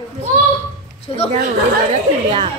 안녕 우리 노력팀이야.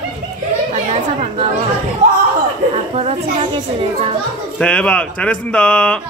만나서 반가워. 앞으로 친하게 지내자. 대박 잘했습니다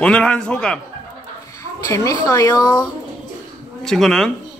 오늘 한 소감 재밌어요. 친구는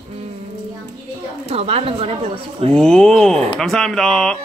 음, 더 많은 걸 해보고 싶어요. 오 감사합니다